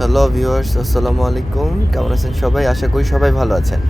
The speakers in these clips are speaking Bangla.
হ্যালো ভিউয়ার্স আসসালামু আলাইকুম। কেমন আছেন সবাই? আশা করি সবাই ভালো আছেন।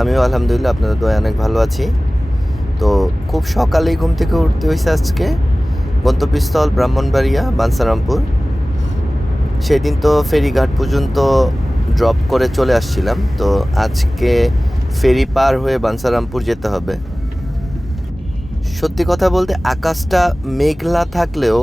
আমিও আলহামদুলিল্লাহ আপনাদের দোয়া অনেক ভালো আছি। তো খুব সকালেই ঘুম থেকে উঠতে হয়েছে আজকে। গন্তব্যস্থল ব্রাহ্মণবাড়িয়া, বানসারামপুর। সেদিন তো ফেরিঘাট পর্যন্ত ড্রপ করে চলে আসছিলাম। তো আজকে ফেরি পার হয়ে বানসারামপুর যেতে হবে। সত্যি কথা বলতে আকাশটা মেঘলা থাকলেও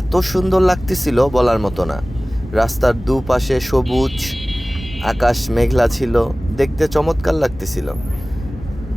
এত সুন্দর লাগতেছিল বলার মতো না। রাস্তার দুপাশে সবুজ, আকাশ মেঘলা ছিল, দেখতে চমৎকার লাগতেছিল।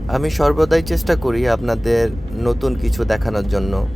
আমি সর্বদাই চেষ্টা করি আপনাদের নতুন কিছু দেখানোর জন্য।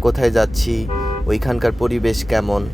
কোথায় যাচ্ছি, ওইখানকার পরিবেশ কেমন,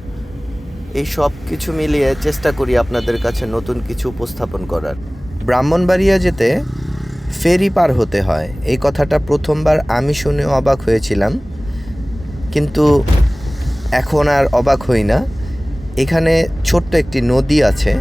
এই সব কিছু মিলিয়ে চেষ্টা করি আপনাদের কাছে নতুন কিছু উপস্থাপন করার। ব্রাহ্মণবাড়িয়া যেতে ফেরি পার হতে হয়, এই কথাটা প্রথমবার আমি শুনে অবাক হয়েছিলাম। কিন্তু এখন আর অবাক হই না। এখানে ছোট্ট একটি নদী আছে।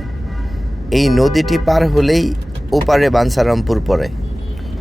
এই নদীটি পার হলেই ওপারে বানসারামপুর পড়ে।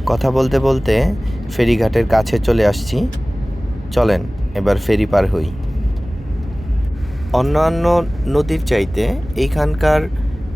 কথা বলতে বলতে ফেরিঘাটের কাছে চলে আসছি। চলেন, এবার ফেরি পার হই। অন্যান্য নদীর চাইতে এইখানকার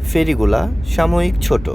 ফেরিগুলা সাময়িক ছোট।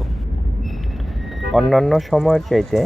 অন্যান্য সময়ের চাইতে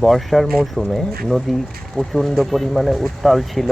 বর্ষার মৌসুমে নদী প্রচণ্ড পরিমাণে উত্তাল ছিল।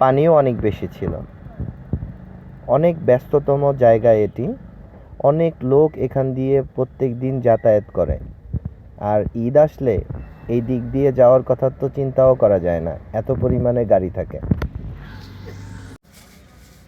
পানিও অনেক বেশি ছিল। অনেক ব্যস্ততম জায়গা এটি। অনেক লোক এখান দিয়ে প্রত্যেক দিন যাতায়াত করে। আর ঈদ আসলে এই দিক দিয়ে যাওয়ার কথা তো চিন্তাও করা যায় না, এত পরিমাণে গাড়ি থাকে।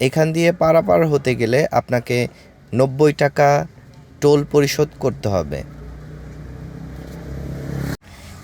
এখান দিয়ে পারাপার হতে গেলে আপনাকে নব্বই টাকা টোল পরিশোধ করতে হবে।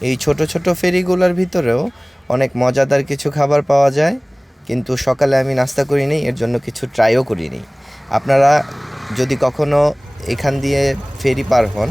এই ছোট ছোট ফেরিগুলোর ভিতরেও অনেক মজাদার কিছু খাবার পাওয়া যায়। কিন্তু সকালে আমি নাস্তা করিনি, এর জন্য কিছু ট্রাইও করিনি। আপনারা যদি কখনো এখান দিয়ে ফেরি পার হন,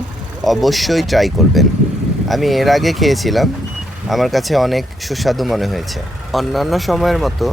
অবশ্যই ট্রাই করবেন। আমি এর আগে খেয়েছিলাম, আমার কাছে অনেক সুস্বাদু মনে হয়েছে। অন্যান্য সময়ের মতো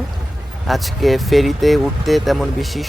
আজকে ফেরিতে উঠতে তেমন বেশি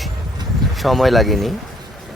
সময় লাগেনি,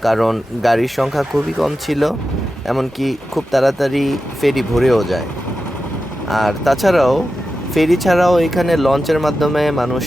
কারণ গাড়ির সংখ্যা খুবই কম ছিল, এমনকি খুব তাড়াতাড়ি ফেরি ভরেও যায়। আর তাছাড়াও ফেরি ছাড়াও এখানে লঞ্চের মাধ্যমে মানুষ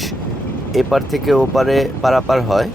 এপার থেকে ওপারে পারাপার হয়।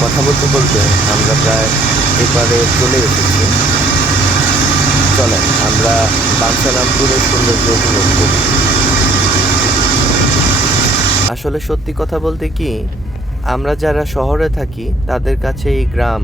কথা বলতে বলতে আমরা প্রায় এপারে চলে এসেছি। চলেন আমরা বাঞ্ছারামপুরের সৌন্দর্য উপভোগ করি। আসলে সত্যি কথা বলতে কি, আমরা যারা শহরে থাকি, তাদের কাছে এই গ্রাম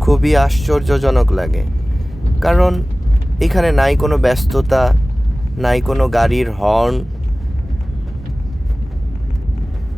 খুবই আশ্চর্যজনক লাগে। কারণ এখানে নাই কোনো ব্যস্ততা নাই কোনো গাড়ির হর্ন।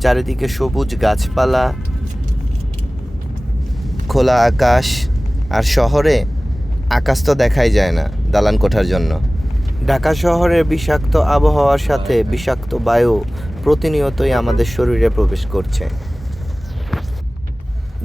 চারিদিকে সবুজ গাছপালা, খোলা আকাশ, আর শহরে আকাশ তো দেখাই যায় না দালান কোঠার জন্য। ঢাকা শহরের বিষাক্ত আবহাওয়ার সাথে বিষাক্ত বায়ু প্রতিনিয়তই আমাদের শরীরে প্রবেশ করছে।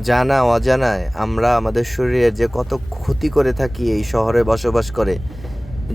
জানা অজানায় আমরা আমাদের শরীরে যে কত ক্ষতি করে থাকি এই শহরে বসবাস করে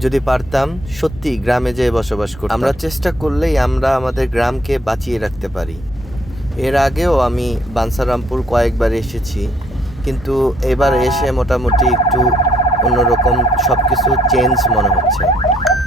যদি পারতাম, সত্যি গ্রামে যেয়ে বসবাস করতাম। আমরা চেষ্টা করলেই আমরা আমাদের গ্রামকে বাঁচিয়ে রাখতে পারি। এর আগেও আমি বানসারামপুর কয়েকবার এসেছি, কিন্তু এবার এসে মোটামুটি একটু অন্যরকম সব কিছু চেঞ্জ মনে হচ্ছে।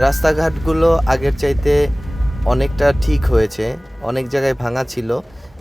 রাস্তাঘাটগুলো আগের চাইতে অনেকটা ঠিক হয়েছে, অনেক জায়গায় ভাঙা ছিল,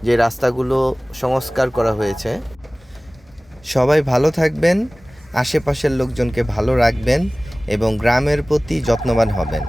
যে রাস্তাগুলো সংস্কার করা হয়েছে। সবাই ভালো থাকবেন, আশেপাশের লোকজনকে ভালো রাখবেন এবং গ্রামের প্রতি যত্নবান হবেন।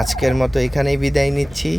আজকের মতো এখানেই বিদায় নিচ্ছি।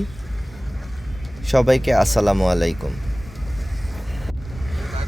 সবাইকে আসসালামু আলাইকুম।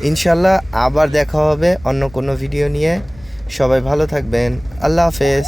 ইনশাল্লাহ আবার দেখা হবে অন্য কোনো ভিডিও নিয়ে। সবাই ভালো থাকবেন। আল্লাহ হাফেজ।